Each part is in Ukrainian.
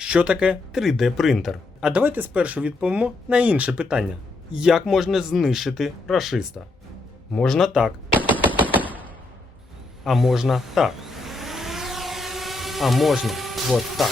Що таке 3D принтер? А давайте спершу відповімо на інше питання: як можна знищити рашиста? Можна так. А можна так. А можна от так.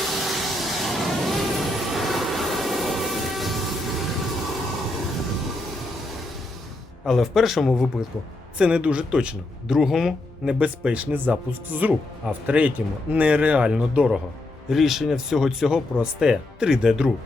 Але в першому випадку це не дуже точно, в другому небезпечний запуск з рук, а в третьому нереально дорого. Рішення всього цього просте 3D-друк.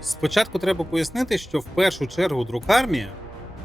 Спочатку треба пояснити, що в першу чергу друкармія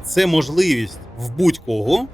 це можливість в будь-кого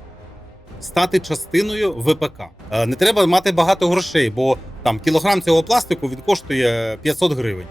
стати частиною ВПК. Е, Не треба мати багато грошей, бо там кілограм цього пластику він коштує 500 гривень.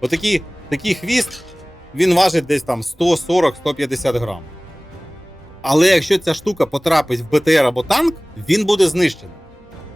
Отакий такий хвіст він важить десь там 140-150 грам. Але якщо ця штука потрапить в БТР або танк, він буде знищений.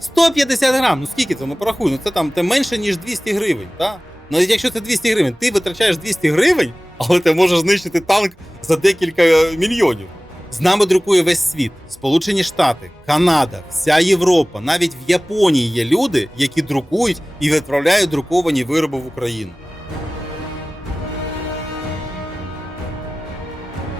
150 грам, ну скільки це? Ну порахуй, ну це там це менше, ніж 200 гривень. Та? Ну якщо це 200 гривень, ти витрачаєш 200 гривень, але ти можеш знищити танк за декілька е, мільйонів. З нами друкує весь світ, Сполучені Штати, Канада, вся Європа, навіть в Японії є люди, які друкують і відправляють друковані вироби в Україну.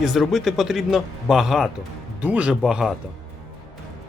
І зробити потрібно багато, дуже багато.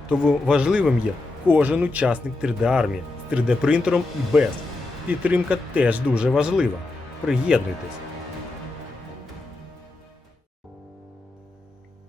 Тому важливим є кожен учасник 3D армії з 3D принтером і без. Підтримка теж дуже важлива. Приєднуйтесь.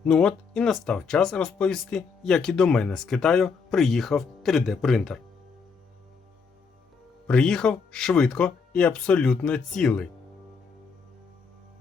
Ну от і настав час розповісти, як і до мене з Китаю приїхав 3D принтер. Приїхав швидко і абсолютно цілий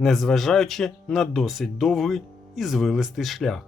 незважаючи на досить довгий і звилистий шлях.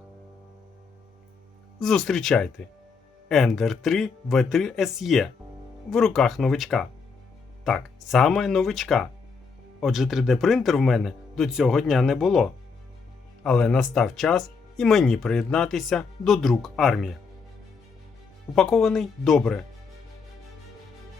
Зустрічайте Ender 3 V3 SE в руках новичка. Так, саме новичка. Отже, 3D принтер в мене до цього дня не було. Але настав час і мені приєднатися до друк армії. Упакований добре.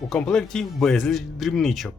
У комплекті безліч дрібничок.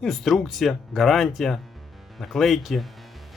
Інструкція, гарантія, наклейки,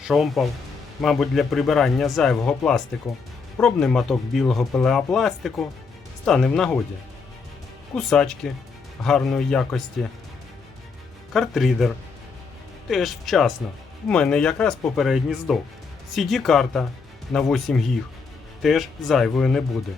шомпал, мабуть, для прибирання зайвого пластику, пробний маток білого ПЛА пластику стане в нагоді, кусачки гарної якості, картрідер. Теж вчасно. В мене якраз попередній здох. CD-карта на 8 гіг теж зайвою не буде.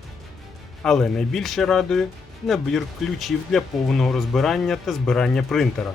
Але найбільше радує набір ключів для повного розбирання та збирання принтера.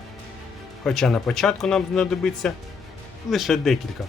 Хоча на початку нам знадобиться лише декілька.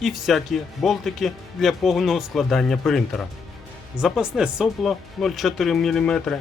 І всякі болтики для повного складання принтера. Запасне сопло 0,4 мм,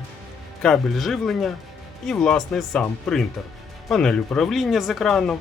кабель живлення і власне сам принтер, панель управління з екраном,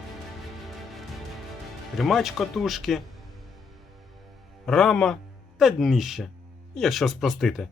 тримач катушки, рама та дніще, якщо спростити.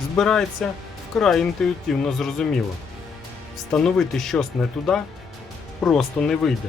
Збирається вкрай інтуїтивно зрозуміло. Встановити щось не туди просто не вийде.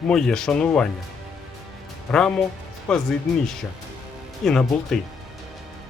Моє шанування. Раму в пази днища і на болти.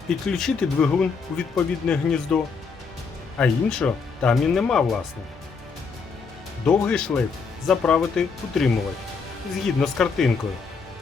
Підключити двигун у відповідне гніздо, а іншого там і нема власне. Довгий шлейф заправити утримувач згідно з картинкою.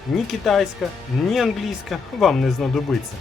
Ні китайська, ні англійська вам не знадобиться.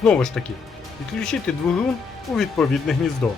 Знову ж таки, підключити двигун у відповідне гніздо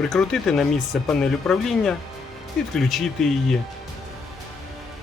прикрутити на місце панель управління, підключити її.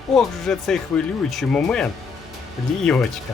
Ох, вже цей хвилюючий момент. Плівочка.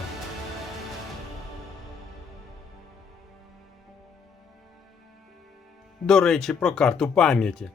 До речі, про карту пам'яті.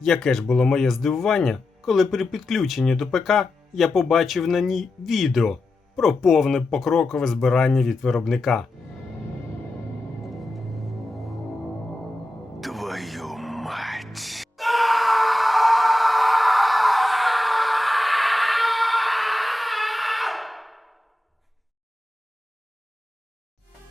Яке ж було моє здивування, коли при підключенні до ПК я побачив на ній відео про повне покрокове збирання від виробника.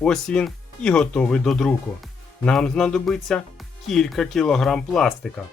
Ось він і готовий до друку. Нам знадобиться кілька кілограм пластика.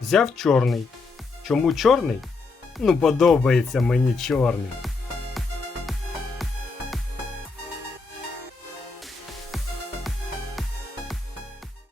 Взяв чорний. Чому чорний? Ну, подобається мені чорний.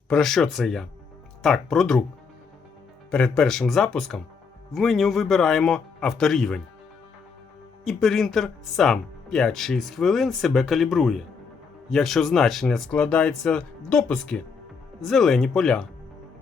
Про що це я? Так, про друк. Перед першим запуском в меню вибираємо авторівень. І принтер сам 5-6 хвилин себе калібрує. Якщо значення складається в допуски, зелені поля,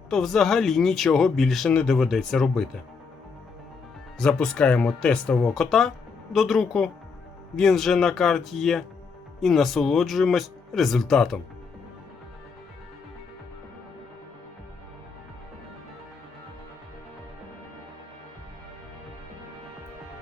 то взагалі нічого більше не доведеться робити. Запускаємо тестового кота до друку, він вже на карті є, і насолоджуємось результатом.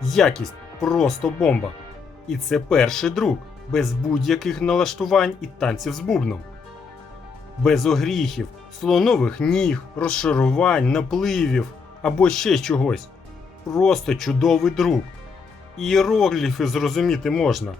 Якість просто бомба. І це перший друк, без будь-яких налаштувань і танців з бубном. Без огріхів, слонових ніг, розшарувань, напливів або ще чогось. Просто чудовий друк. Іерогліфи зрозуміти можна.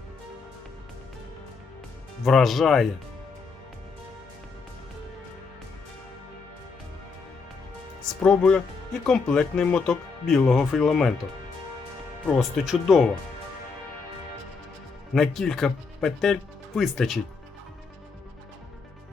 Вражає. Спробую і комплектний моток білого філаменту. Просто чудово. На кілька петель вистачить.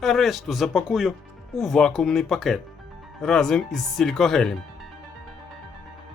А решту запакую у вакуумний пакет разом із сількогелем.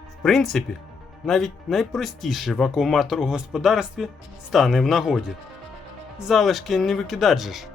В принципі, навіть найпростіший вакууматор у господарстві стане в нагоді. Залишки не викидать же ж.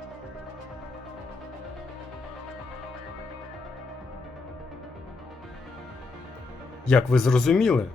Як ви зрозуміли,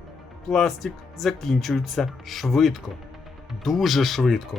пластик закінчується швидко, дуже швидко.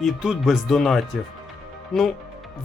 І тут без донатів. Ну,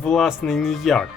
власне, ніяк.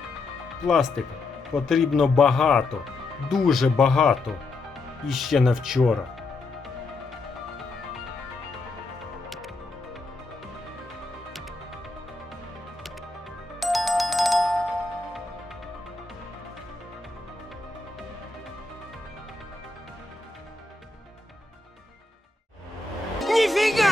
Пластика потрібно багато, дуже багато. І ще на вчора.